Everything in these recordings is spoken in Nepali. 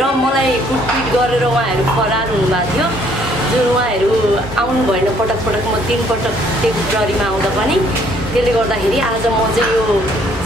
र मलाई कुटपिट गरेर उहाँहरू फरार हुनुभएको थियो। जुन उहाँहरू आउनु भएन पटक पटक म तिन पटक त्यो प्रहरीमा आउँदा पनि त्यसले गर्दाखेरि आज म चाहिँ यो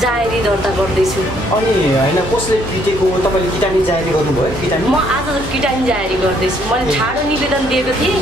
जाहेरी दर्ता गर्दैछु। अनि होइन कसले पिटेको? तपाईँले किटानी जाहेरी गर्नुभयो? किटानी म आज किटानी जाहेरी गर्दैछु। मैले छाडो निवेदन दिएको थिएँ।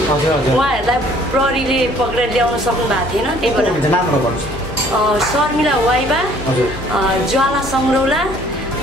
उहाँहरूलाई प्रहरीले पक्रेर ल्याउन सक्नु भएको थिएन। त्यही भएर शर्मिला वाइबा ज्वाला सङ्ग्रौला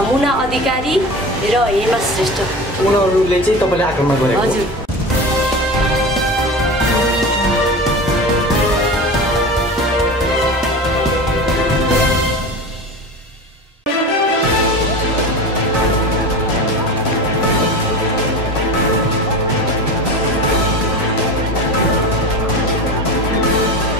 मुना अधिकारी र हेमा श्रेष्ठ उनीहरूले चाहिँ तपाईँले आक्रमण गरेको? हजुर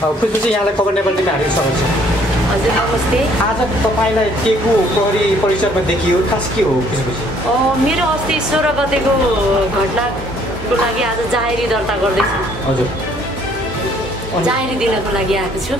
खुसी यहाँलाई खबर नेपाल टिममा हार्दिक स्वागत छ। हजुर नमस्ते। आज तपाईँलाई टेकु प्रहरी परिसरमा देखियो? खास के हो खुसी अँ, मेरो अस्ति सोह्र गतेको घटनाको लागि आज जाहेरी दर्ता गर्दैछु। हजुर। जाहेरी दिनको लागि आएको छु।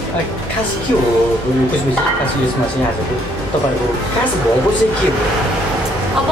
खास के हो खुसी खास यसमा चाहिँ आजको तपाईँको खास भएको चाहिँ के हो? अब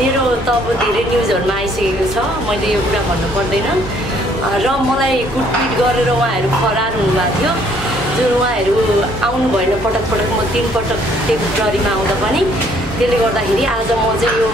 मेरो त अब धेरै न्युजहरूमा आइसकेको छ। मैले यो कुरा भन्नु पर्दैन। र मलाई कुटपिट गरेर उहाँहरू फरार हुनुभएको थियो। जुन उहाँहरू आउनु भएन पटक पटक म तिन पटक त्यो प्रहरीमा आउँदा पनि त्यसले गर्दाखेरि आज म चाहिँ यो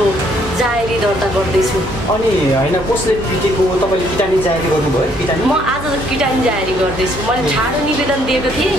जाहेरी दर्ता गर्दैछु। अनि होइन कसले पिटेको? तपाईँले किटानी जाहेरी गर्नुभयो? किटानी म आज किटानी जाहेरी गर्दैछु। मैले छाडो निवेदन दिएको थिएँ।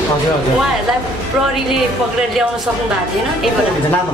उहाँहरूलाई प्रहरीले पक्रेर ल्याउन सक्नु भएको थिएन नाम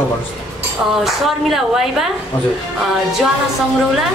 अँ, शर्मिला वाइबा ज्वाला सङ्ग्रौला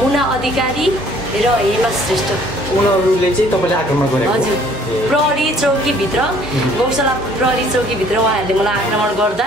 मुना अधिकारी र हेमा श्रेष्ठ उनीहरूले चाहिँ तपाईँले आक्रमण गरेको? हजुर प्रहरी चौकीभित्र गौशाला प्रहरी चौकीभित्र उहाँहरूले मलाई आक्रमण गर्दा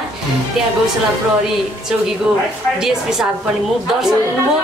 त्यहाँ गौशाला प्रहरी चौकीको डिएसपी साहब पनि मुख दर्शन हुनुभयो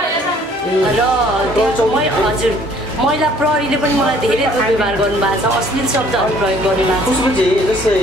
र त्यहाँ मै हजुर महिला प्रहरीले पनि मलाई धेरै दुर्व्यवहार गर्नुभएको छ अश्लील शब्दहरू प्रयोग गर्नुभएको छ। जस्तै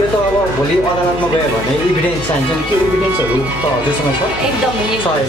यो त अब भोलि अदालतमा गयो भने इभिडेन्स चाहिन्छ त्यो इभिडेन्सहरू त हजुरसँग छ? एकदम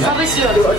सबै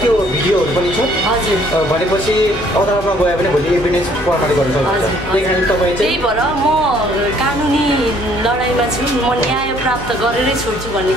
त्यो भिडियोहरू पनि छ। हजुर। भनेपछि अदालतमा गयो भने भोलि इभिडेन्स प्रमाणित गर्न हजुर, त्यही भएर म कानुनी लडाइँमा छु म न्याय प्राप्त गरेरै छोड्छु भन्ने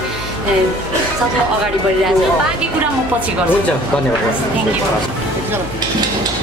सबै अगाडि बढिरहेको छु। बाँकी कुरा म पछि गर्छु। हुन्छ धन्यवाद। थ्याङ्क यू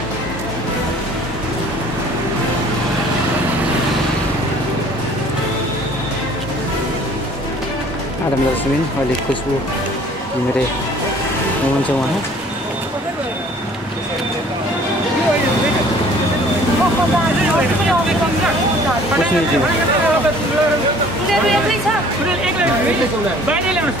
हुँदैन बाहिर ल्याउनुहोस्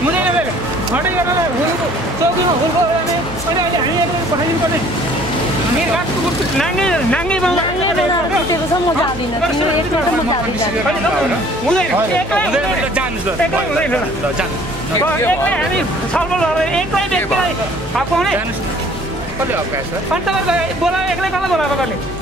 हुँदैन बाहिर हटै गरेर हुलको चौकीमा हुलको अनि अहिले अहिले हामी पठाइदिनु पर्ने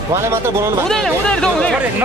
उहाँले मात्र बोलाउनु न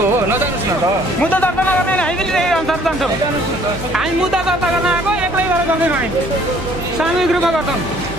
हो न त मुद्दा दर्ता नगर्ने हामी हामी मुद्दा दर्ता गर्न आएको एक्लै गरेर जाँदैनौँ हामी सामूहिक रूपमा गर्छौँ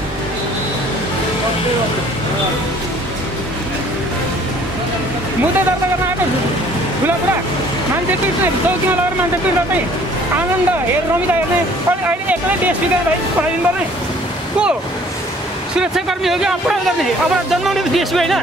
मुद्दा दर्ता गर्न आएको ठुलो कुरा मान्छे पिट्ने चौकीमा लगेर मान्छे पिट्दा चाहिँ आनन्द हेर रमिता हेर्ने अहिले अहिले एक्लै देश बिगार भाइ पठाइदिनु पर्ने को? सुरक्षाकर्मी हो कि अपराध गर्ने? अपराध जन्माउने देश होइन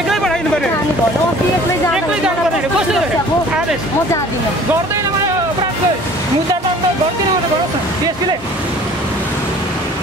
एक्लै पठाइदिनु पऱ्यो जाने भन्नु अस्ति एक्लै जाँदा एक्लै जानु पर्दैन कस्तो अब आदेश म जाँदिनँ गर्दैन भने अपराधको मुद्दा त गर्दिनँ भने गरोस् न डिएसपीले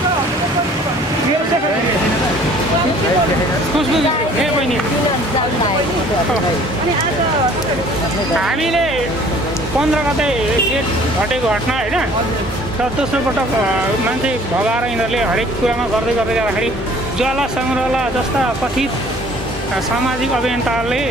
मेरो सेक्रेटरी खुसबु ए बहिनी हामीले पन्ध्र गते डेट घटेको घटना होइन र दोस्रो पटक अ, मान्छे भगाएर यिनीहरूले हरेक कुरामा गर्दै गर्दै जाँदाखेरि ज्वाला सङ्ग्रहला जस्ता कथित सामाजिक अभियन्ताहरूले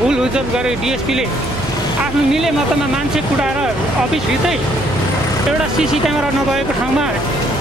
भुल उज्जत गरे डिएसपीले आफ्नो मिले मतमा मान्छे कुटाएर अफिसभित्रै एउटा सिसी क्यामेरा नभएको ठाउँमा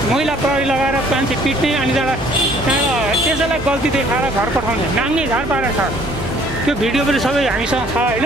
मैला प्रहरी लगाएर मान्छे पिट्ने अनि त्यहाँबाट त्यसैलाई गल्ती देखाएर घर पठाउने नाङ्गे झार पारेर छ। त्यो भिडियो पनि सबै हामीसँग छ होइन?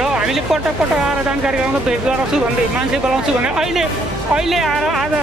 र हामीले पटक पटक आएर जानकारी गराउँदा भेट गराउँछु भन्दै मान्छे बोलाउँछु भने अहिले अहिले आएर आज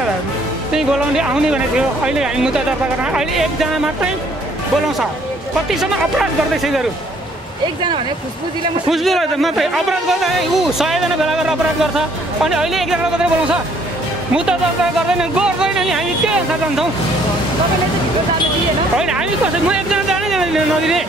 चाहिँ बोलाउने आउने भनेको थियो। अहिले हामी मुद्दा दर्ता गर्न अहिले एकजना मात्रै बोलाउँछ। कतिसम्म अपराध गर्दैछ यिनीहरू? एकजना भने खुसबुजीलाई मात्रै खुसबु रहेछ मात्रै अपराध गर्दा ऊ सयजना भेला गरेर अपराध गर्छ। अनि अहिले एकजना मात्रै बोलाउँछ। मुद्दा दर्ता गर्दैन गर्दैन नि हामी के अनुसार जान्छौँ होइन हामी कसै म एकजना जानै जाँदैन नदिने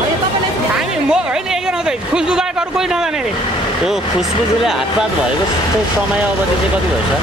होइन तपाईँलाई चाहिँ हामी म होइन एकजना चाहिँ। खुसबु बाहेक अरू कोही नजाने अरे। त्यो खुसबुजीले हातपात भएको चाहिँ समय अवधि चाहिँ कति भयो सर?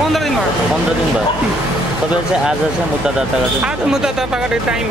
पन्ध्र दिन भयो। पन्ध्र दिन भयो। तपाईँले चाहिँ आज चाहिँ मुद्दा दर्ता गर्दै आज मुद्दा दर्ता गर्ने टाइम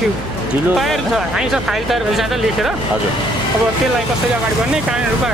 थियो। ढिलो तयार छ। हामीसँग फाइल तयार भइसकेको छ लेखेर। हजुर। अब त्यसलाई कसरी अगाडि बढ्ने कानुनी रूपमा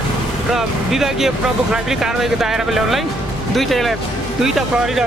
र विभागीय प्रमुखलाई पनि कारवाहीको दायरामा ल्याउनलाई दुईटैलाई दुईवटा प्रहरी र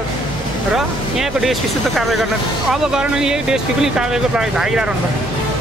र यहाँको डिएसपी सुध कारवाही गर्न अब गरेन भने यही डिएसपी पनि कारवाहीको लागि भागीदार हुनुपर्छ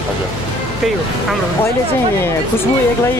हजुर त्यही हो हाम्रो अहिले चाहिँ खुसबु एक्लै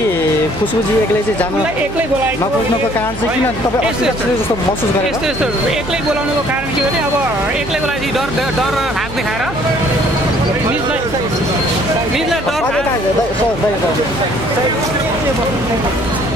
खुसबुजी एक्लै चाहिँ जानु एक्लै बोलाएको नखोज्नुको कारण चाहिँ किन तपाईँ जस्तो महसुस गरेर यस्तो यस्तो एक्लै बोलाउनुको कारण के भने अब एक्लै बोलाएपछि डर डर र हात देखाएर।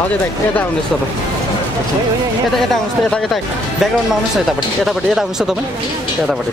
हजुर दाइ यता आउनुहोस् तपाईँ यता यता आउनुहोस् त यता यता ब्याकग्राउन्डमा आउनुहोस् न यतापट्टि यतापट्टि यता आउनुहोस् त तपाईँ यतापट्टि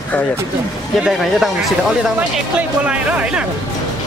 यो ब्यागमा यता आउनुहोस् सिधा अलि यता एक्लै बोलाएर होइन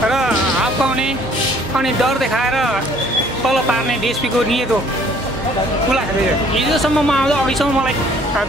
र हात पाउने अनि डर देखाएर तल पार्ने डिएसपीको हो उसलाई हिजोसम्म म आउँदा अघिसम्म मलाई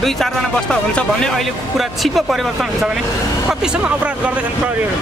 दुई चारजना बस्दा हुन्छ भन्ने अहिले कुरा छिटो परिवर्तन हुन्छ भने कतिसम्म अपराध गर्दैछन् प्रहरीहरू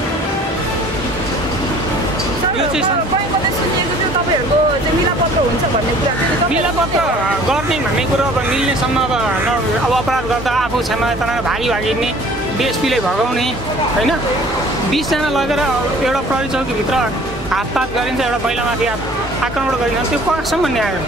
यो चाहिँ तपाईँहरूको चाहिँ मिलापत्र हुन्छ भन्ने कुरा चाहिँ तपाईँ- मिलापत्र गर्ने भन्ने कुरो अब मिल्नेसम्म अब अब अपराध गर्दा आफू क्षमा भागी भागिने डिएसपीले भगाउने होइन बिसजना लगेर एउटा प्रहरी चौकीभित्र हातपात गरिन्छ एउटा महिलामाथि आक्रमण गरिन्छ त्यो कहाँसम्म न्याय हो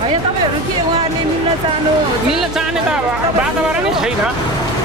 होइन तपाईँहरू के उहाँहरूले मिल्न चाहनु मिल्न चाहने त अब वातावरणै छैन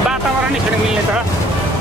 वातावरणै छैन मिल्ने त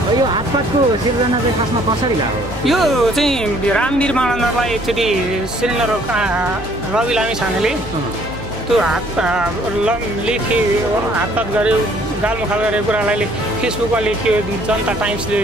यो हातपातको सिर्जना चाहिँ खासमा कसरी लाग्यो? यो चाहिँ रामवीर एकचोटि सिलिन्डर रवि लामी छानेले त्यो हात लेखे हातपात गर्यो गालमुखाल गरेको कुरालाई फेसबुकमा लेख्यो जनता टाइम्सले।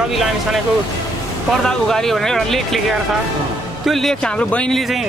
रवि लामी छानेको पर्दा उगार्यो भनेर एउटा लेख लेखेको छ। त्यो लेख हाम्रो बहिनीले चाहिँ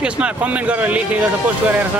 त्यसमा कमेन्ट गरेर लेखेको छ पोस्ट गरेर छ।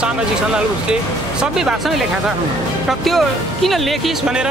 सामाजिक सञ्जाल उसले। सबै भाषामै लेखाएको छ। र त्यो किन लेखिस् भनेर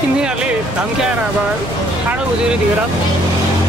तिनीहरूले धम्क्याएर अब ठाडो उजुरी दिएर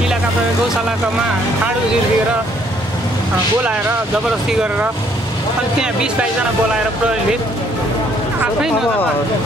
इलाका गौशालाकामा ठाडो उजुरी दिएर बोलाएर जबरजस्ती गरेर अनि त्यहाँ बिस बाइसजना बोलाएर प्रहरीले आफ्नै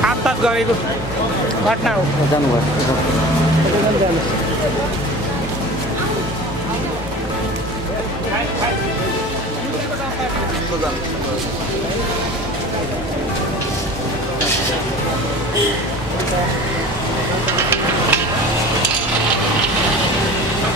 हातपात गरेको घटना हो। जानुभयो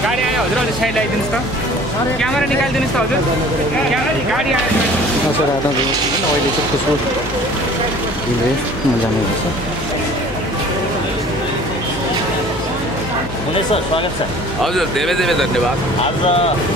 गाडी आयो हजुर अलिक साइड लगाइदिनुहोस् त क्यामेरा निकालिदिनुहोस् त हजुर गाडी आयो अहिले चाहिँ खुसबु हुनेछ सर स्वागत छ हजुर धेरै धेरै धन्यवाद आज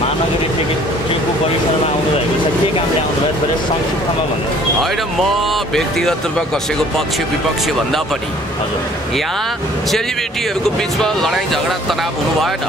महानगरी टिकट टेकु परिसरमा आउनुभएको छ के कामले आउनुभयो थोरै संक्षिप्तमा भन्नु होइन म व्यक्तिगत रूपमा कसैको पक्ष विपक्ष भन्दा पनि हजुर यहाँ चेलीबेटीहरूको बिचमा लडाइँ झगडा तनाव हुनु भएन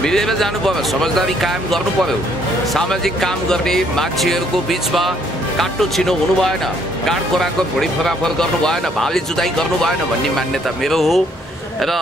मिलेर जानु पर्यो समझदारी कायम गर्नु पर्यो सामाजिक काम गर्ने मान्छेहरूको बिचमा काटो छिनो हुनु भएन काँड कोराको भुँडी फराफर गर्नु भएन भाले जुदाइ गर्नु भएन भन्ने मान्यता मेरो हो र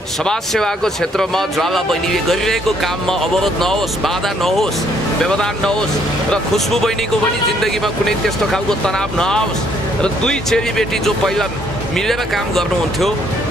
समाज सेवाको क्षेत्रमा ज्वाला बहिनीले गरिरहेको काममा अवरोध नहोस् बाधा नहोस् व्यवधान नहोस् र खुसबु बहिनीको पनि जिन्दगीमा कुनै त्यस्तो खालको तनाव नआओस्। र दुई चेलीबेटी जो पहिला मिलेर काम गर्नुहुन्थ्यो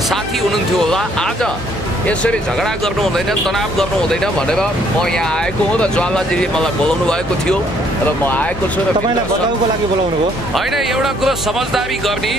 साथी हुनुहुन्थ्यो होला आज यसरी झगडा गर्नु हुँदैन तनाव गर्नु हुँदैन भनेर म यहाँ आएको हो र ज्वालाजीले मलाई बोलाउनु भएको थियो र म आएको छु र होइन एउटा कुरो समझदारी गर्ने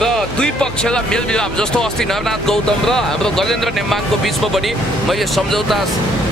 र दुई पक्षलाई मेलमिलाप जस्तो अस्ति नरनाथ गौतम र हाम्रो गजेन्द्र नेम्बाङको बिचमा पनि मैले सम्झौता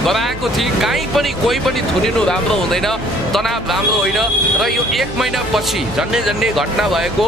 गराएको थिएँ। कहीँ पनि कोही पनि थुनिनु राम्रो हुँदैन तनाव राम्रो होइन र यो एक महिनापछि झन्डै झन्डै घटना भएको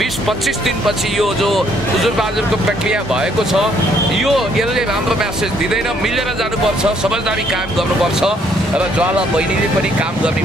बिस पच्चिस दिनपछि यो जो हुजुर बाजुरको प्रक्रिया भएको छ यो यसले राम्रो म्यासेज दिँदैन। मिलेर जानुपर्छ समझदारी कायम गर्नुपर्छ र ज्वाला बहिनीले पनि काम गर्ने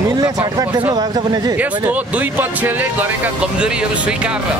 यस्तो दुई पक्षले गरेका कमजोरीहरू स्वीकारेर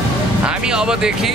हामी अबदेखि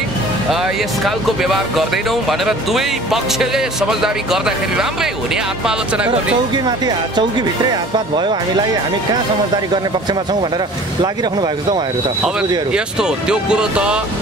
यस खालको व्यवहार गर्दैनौँ भनेर दुवै पक्षले समझदारी गर्दाखेरि राम्रै हुने आत्मालोचना गर्ने। चौकीमाथि चौकीभित्रै हातपात भयो हामीलाई हामी कहाँ समझदारी गर्ने पक्षमा छौँ भनेर लागिराख्नु भएको छ उहाँहरू त अब यस्तो त्यो कुरो त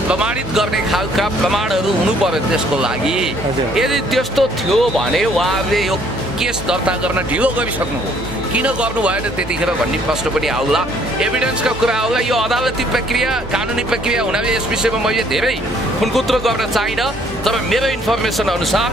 प्रमाणित गर्ने खालका प्रमाणहरू हुनु पर्यो त्यसको लागि। यदि त्यस्तो थियो भने उहाँहरूले यो केस दर्ता गर्न ढिलो गरिसक्नु हो किन गर्नु भएन त्यतिखेर भन्ने प्रश्न पनि आउला। एभिडेन्सका कुरा आउला। यो अदालती प्रक्रिया कानुनी प्रक्रिया हुनाले यस विषयमा मैले धेरै खुनकुत्र गर्न चाहिनँ तर मेरो इन्फर्मेसन अनुसार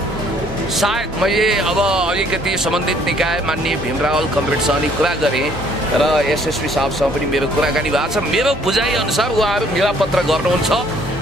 सायद मैले अब अलिकति सम्बन्धित निकाय मान्य भीमरावल कमरेडसँग कुरा गरेँ र एसएसपी साहबसँग पनि मेरो कुराकानी भएको छ। मेरो बुझाइअनुसार उहाँहरू मिलापत्र गर्नुहुन्छ।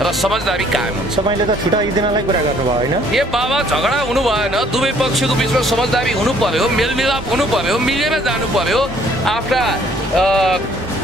र समझदारी कायम हुन्छ। तपाईँले त छुट्याइदिनलाई कुरा गर्नुभयो होइन? ए बाबा झगडा हुनु भएन। दुवै पक्षको बिचमा समझदारी हुनु पर्यो मेलमिलाप हुनु पर्यो मिलेर जानु पर्यो आफ्ना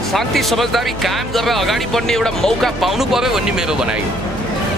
शान्ति समझदारी कायम गरेर अगाडि बढ्ने एउटा मौका पाउनु पर्यो भन्ने मेरो भनाइ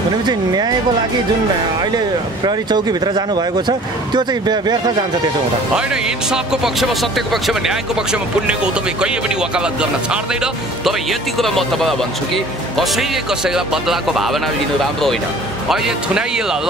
भनेपछि न्यायको लागि जुन अहिले प्रहरी चौकीभित्र जानुभएको छ त्यो चाहिँ व्य- व्यर्थ जान्छ त्यसो हुँदा। होइन इन्साफको पक्षमा सत्यको पक्षमा न्यायको पक्षमा पुण्य गौतमले कहिले पनि वकालत गर्न छाड्दैन। तर यति कुरा म तपाईँलाई भन्छु कि कसैले कसैलाई बदलाको भावना लिनु राम्रो होइन। अहिले थुनाइएला ल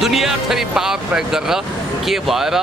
दुनियाँ थरी पावर प्रयोग गरेर के भएर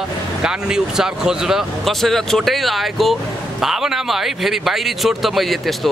कानुनी उपचार खोजेर कसैलाई चोटै लागेको भावनामा है फेरि बाहिरी चोट त मैले त्यस्तो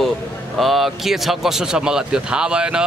के छ कसो छ मलाई त्यो थाहा भएन।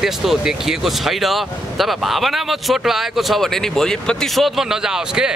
त्यस्तो देखिएको छैन। तर भावनामा चोट लागेको छ भने नि भोलि प्रतिशोधमा नजाओस् के?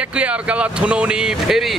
एकले अर्कालाई थुनाउने फेरि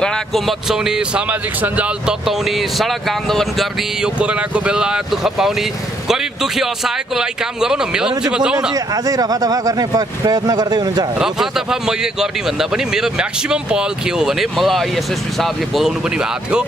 रणाको मचाउने सामाजिक सञ्जाल तताउने सडक आन्दोलन गर्ने यो कोरोनाको बेला दुःख पाउने गरिब दुखी असहायको लागि काम गरौँ न मेलम्चीमा जाउँ न। आजै रफादफा गर्ने प- प्रयत्न गर्दै हुनुहुन्छ। रफा। दफा मैले गर्ने भन्दा पनि मेरो म्याक्सिमम् पहल के हो भने मलाई एसएसपी साहबले बोलाउनु पनि भएको थियो।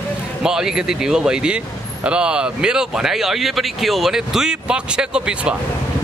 म अलिकति ढिलो भइदिएँ। र मेरो भनाइ अहिले पनि के हो भने दुई पक्षको बिचमा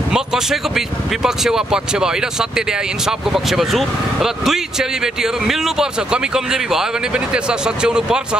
म कसैको विपक्ष वा पक्षमा होइन सत्य न्याय इन्साफको पक्षमा छु। र दुई चेलीबेटीहरू मिल्नुपर्छ कमी कमजोरी भयो भने पनि त्यसलाई सच्याउनु पर्छ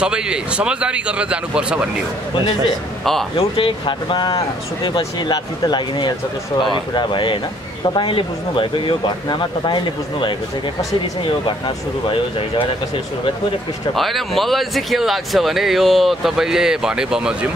सबैले समझदारी गरेर जानुपर्छ भन्ने हो। एउटै खाटमा सुतेपछि लाठी त लागि नै हाल्छ त्यो स्वाभाविक अँ। कुरा भयो होइन? तपाईँले बुझ्नुभएको यो घटनामा तपाईँले बुझ्नु भएको चाहिँ कसरी चाहिँ यो घटना सुरु भयो झैझगडा कसरी सुरु भयो थोरै पृष्ठ होइन मलाई चाहिँ के लाग्छ भने यो तपाईँले भने बमोजिम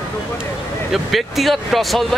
यो व्यक्तिगत टसल र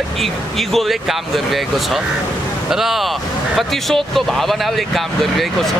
इगोले काम गरिरहेको छ र प्रतिशोधको भावनाले काम गरिरहेको छ।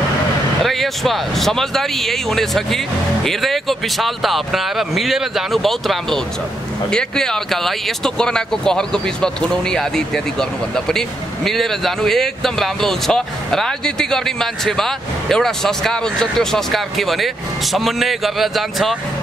र यसमा समझदारी यही हुनेछ कि हृदयको विशालता अप्नाएर मिलेर जानु बहुत राम्रो हुन्छ। एकले अर्कालाई यस्तो कोरोनाको कहरको बिचमा थुनाउने आदि इत्यादि गर्नुभन्दा पनि मिलेर जानु एकदम राम्रो हुन्छ। राजनीति गर्ने मान्छेमा एउटा संस्कार हुन्छ। त्यो संस्कार के भने समन्वय गरेर जान्छ।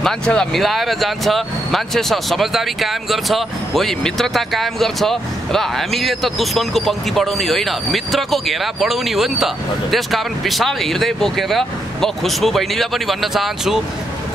मान्छेलाई मिलाएर जान्छ। मान्छेसँग समझदारी कायम गर्छ। भोलि मित्रता कायम गर्छ। र हामीले त दुश्मनको पङ्क्ति बढाउने होइन। मित्रको घेरा बढाउने हो नि त। त्यसकारण विशाल हृदय बोकेर म खुसबु बहिनीलाई पनि भन्न चाहन्छु।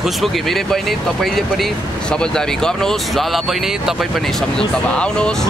खुसबु घिमिरे बहिनी तपाईँले पनि समझदारी गर्नुहोस्। ज्वाला बहिनी तपाईँ पनि सम्झौतामा आउनुहोस्।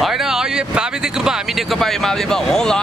होइन अहिले प्राविधिक रूपमा हामी नेकपा एमालेमा हौँला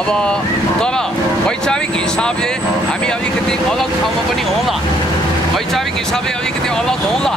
अब तर वैचारिक हिसाबले हामी अलिकति अलग ठाउँमा पनि हौँला वैचारिक हिसाबले अलिकति अलग हौँला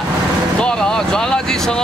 तर ज्वालाजीसँग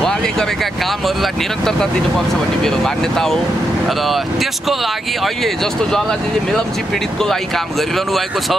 उहाँले गरेका कामहरूलाई निरन्तरता दिनुपर्छ भन्ने मेरो मान्यता हो। र त्यसको लागि अहिले जस्तो ज्वालाजीले मेलम्ची पीडितको लागि काम गरिरहनु भएको छ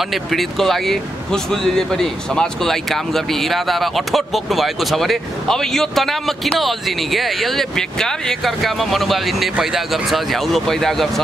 अन्य पीडितको लागि खुसबुजीले पनि समाजको लागि काम गर्ने इरादा र अठोट बोक्नु भएको छ भने अब यो तनावमा किन अल्झिने के? यसले बेकार एकअर्कामा मनोमालिन्य पैदा गर्छ झ्याउलो पैदा गर्छ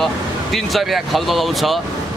दिनचर्या खलबलाउँछ।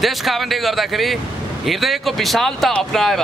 त्यस कारणले गर्दाखेरि हृदयको विशालता अप्नाएर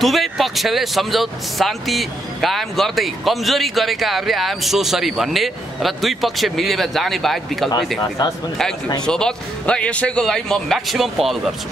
दुवै पक्षले सम्झौ शान्ति कायम गर्दै कमजोरी गरेकाहरूले आएम सो सरी भन्ने र दुई पक्ष मिलेर जाने बाहेक विकल्पै देख्दैन। पनि थ्याङ्क यू सो मच र यसैको लागि म म्याक्सिमम् पहल गर्छु।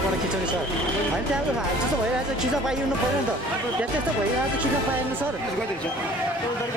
टाढाबाट हामी टाढाबाट खिच्छौँ नि सर हामी त्यहाँको त्यस्तो भइरहेको छ खिच्न पाइनु पऱ्यो नि त त्यहाँ त्यस्तो भइरहेको छ खिच्न पाएन सर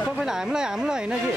तपाईँले हामीलाई हामीलाई होइन कि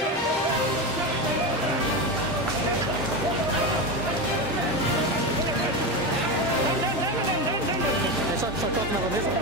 सर सर टच नगर्नु है सर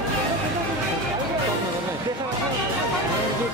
टच नगर्नु है केही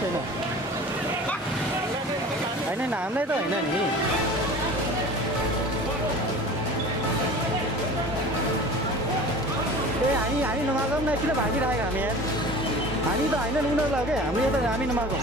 छैन होइन होइन हामीलाई त होइन नि ए हामी हामी नमागौँ न किन भागिरहेको हामी यहाँ हामी त होइन उनीहरूलाई के हाम्रो यता हामी नमागौँ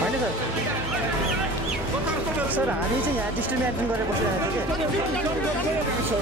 होइन सर सर हामी चाहिँ यहाँ डिस्ट्रिक्ट मेन्टेन गरेर बसिरहेको छ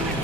कि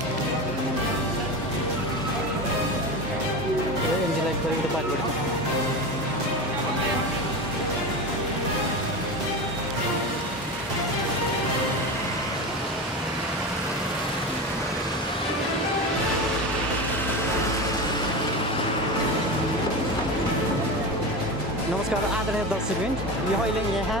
आदरणीय दर्शकबिन यो अहिले यहाँ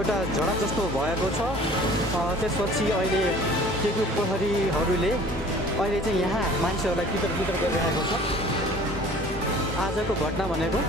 एउटा झडप जस्तो भएको छ। त्यसपछि अहिले टेकु प्रहरीहरूले अहिले चाहिँ यहाँ मान्छेहरूलाई तितर बितर गरिरहेको छ। आजको घटना भनेको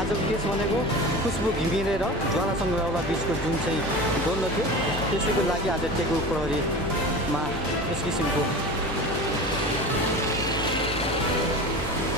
आजको केस भनेको खुसबु घिमिरे र ज्वाला सङ्ग्रहला बिचको जुन चाहिँ द्वन्द्व थियो त्यसैको लागि आज टेकु प्रहरीमा यस किसिमको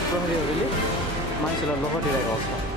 प्रहरीहरूले मान्छेलाई लखटिरहेको अवस्था।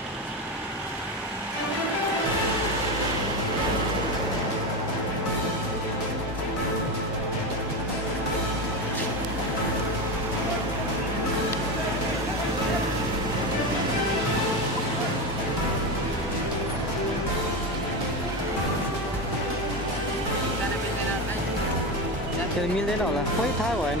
त्यो मिल्दैन होला खोइ थाहा भएन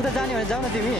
उता जाने भने जाऊ न तिमी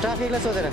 ट्राफिकलाई सोधेर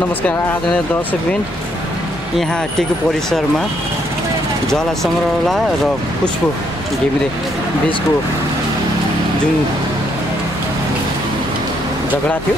नमस्कार आदरणीय दर्शकबिन। यहाँ टेकु परिसरमा ज्वाला सङ्ग्रहालय र पुष्प घिमिरे बिचको जुन झगडा थियो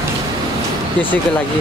त्यसैको लागि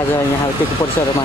आज यहाँ टेकु परिसरमा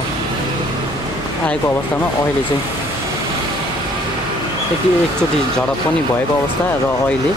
आएको अवस्थामा अहिले चाहिँ यति एकचोटि झडप पनि भएको अवस्था र अहिले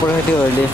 प्रहरीहरूले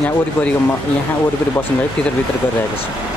यहाँ वरिपरिको म यहाँ वरिपरि बस्नुलाई तितर गरिरहेको छ।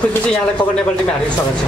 खुसी यहाँलाई खबर नेपाल टिभी हार्दिक स्वागत छ।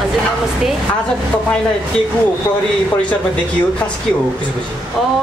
हजुर नमस्ते। आज तपाईँलाई टेकु प्रहरी परिसरमा देखियो? खास के हो खुसी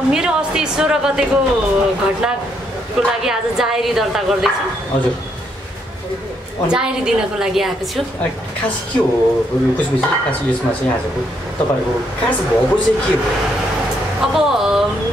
मेरो अस्ति सोह्र गतेको घटनाको लागि आज जाहेरी दर्ता गर्दैछु। हजुर। जाहेरी दिनको लागि आएको छु। खास के हो खुसी खास यसमा चाहिँ आजको तपाईँको खास भएको चाहिँ के हो? अब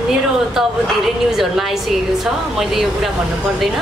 मेरो त अब धेरै न्युजहरूमा आइसकेको छ। मैले यो कुरा भन्नु पर्दैन।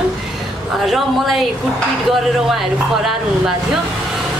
र मलाई कुटपिट गरेर उहाँहरू फरार हुनुभएको थियो।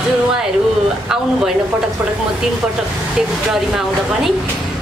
जुन उहाँहरू आउनु भएन पटक पटक म तिन पटक टेकु प्रहरीमा आउँदा पनि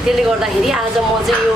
त्यसले गर्दाखेरि आज म चाहिँ यो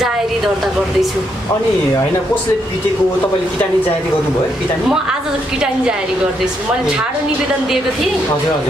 जाहेरी दर्ता गर्दैछु। अनि होइन कसले पिटेको? तपाईँले किटानी जाहेरी गर्नुभयो? किटानी म आज किटानी जाहेरी गर्दैछु। मैले ठाडो निवेदन दिएको थिएँ।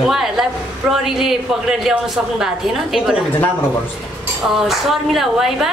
उहाँहरूलाई प्रहरीले पक्रेर ल्याउन सक्नु भएको थिएन। त्यही भएर शर्मिला वाइबा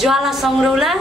ज्वाला सङ्ग्रौला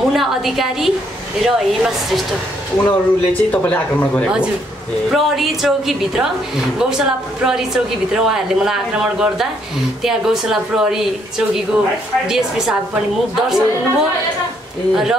मुना अधिकारी र हेमा श्रेष्ठ। उनीहरूले चाहिँ तपाईँले आक्रमण गरेको हजुर। प्रहरी चौकीभित्र गौशाला प्रहरी चौकीभित्र उहाँहरूले मलाई आक्रमण गर्दा त्यहाँ गौशाला प्रहरी चौकीको डिएसपी साहब पनि मुख दर्शन हुनुभयो। र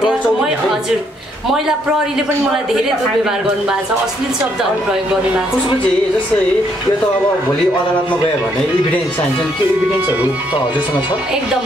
त्यहाँ मै हजुर। महिला प्रहरीले पनि मलाई धेरै दुर्व्यवहार गर्नुभएको छ अश्लील शब्दहरू प्रयोग गर्नुभएको छ। जस्तै यो त अब भोलि अदालतमा गयो भने इभिडेन्स चाहिन्छन् त्यो इभिडेन्सहरू त हजुरसँग छ? एकदम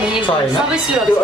सबै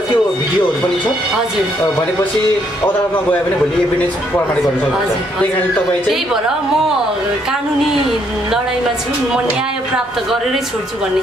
त्यो भिडियोहरू पनि छ? हजुर। भनेपछि अदालतमा गयो भने भोलि एभिडेन्स प्रमाणित गर्न हजुर, त्यही कारण तपाईँ त्यही चाहिँ भएर म कानुनी लडाइँमा छु म न्याय प्राप्त गरेरै छोड्छु भन्ने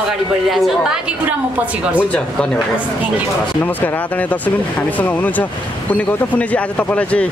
अगाडि बढिरहेको छु। बाँकी कुरा म पछि गर्छु। हुन्छ धन्यवाद। नमस्कार आदरणीय दर्शकबिन हामीसँग हुनुहुन्छ पुण्य गौतम पुण्यजी आज तपाईँलाई चाहिँ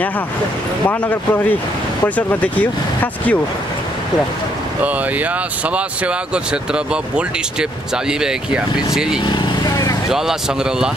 यहाँ महानगर प्रहरी परिषदमा देखियो। खास के हो कुरा? यहाँ समाज सेवाको क्षेत्रमा बोल्ड स्टेप चालिरहेकी हाम्री चेली ज्वाला सङ्ग्रौला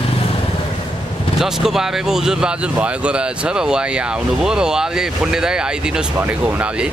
जसको बारेमा उजुर बाजुर भएको रहेछ र उहाँ यहाँ आउनुभयो र उहाँले पुण्यदाय आइदिनुहोस् भनेको हुनाले।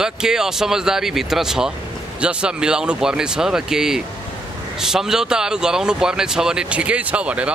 र केही असमझदारीभित्र छ जसमा मिलाउनु पर्ने छ र केही सम्झौताहरू गराउनु पर्ने छ भने ठिकै छ भनेर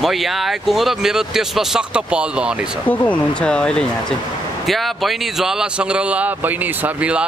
म यहाँ आएको हुँ र मेरो त्यसमा सख्त पहल रहनेछ को को हुनुहुन्छ अहिले यहाँ चाहिँ? त्यहाँ बहिनी ज्वाला सङ्ग्रौला बहिनी शर्मिला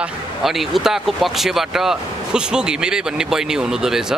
अनि उताको पक्षबाट खुसबु घिमिरे भन्ने बहिनी हुनुहुँदो रहेछ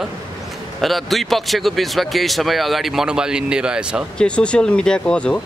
र दुई पक्षको बिचमा केही समय अगाडि मनोमालिन्य रहेछ। के सोसियल मिडियाको अझ हो?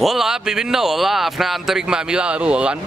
होला विभिन्न होला आफ्ना आन्तरिक मामिलाहरू होलान्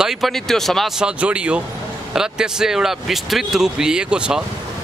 तैपनि त्यो समाजसँग जोडियो र त्यसले एउटा विस्तृत रूप लिएको छ।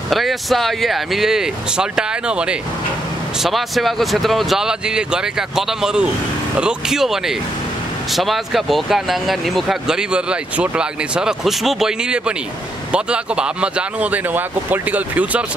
र यसलाई हामीले सल्टाएन भने समाजसेवाको क्षेत्रमा ज्वालाजीले गरेका कदमहरू रोकियो भने समाजका भोका नाङ्गा निमुखा गरिबहरूलाई चोट लाग्नेछ र खुसबु बहिनीले पनि बदलाको भावमा जानु हुँदैन। उहाँको पोलिटिकल फ्युचर छ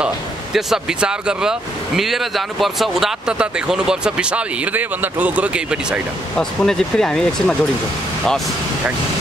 त्यसमा विचार गरेर मिलेर जानुपर्छ उदात्तता देखाउनुपर्छ विशाल हृदयभन्दा ठुलो कुरो केही पनि छैन। हस् पुण्यजी फेरि हामी एकछिनमा जोडिन्छौँ। हस् थ्याङ्क यू।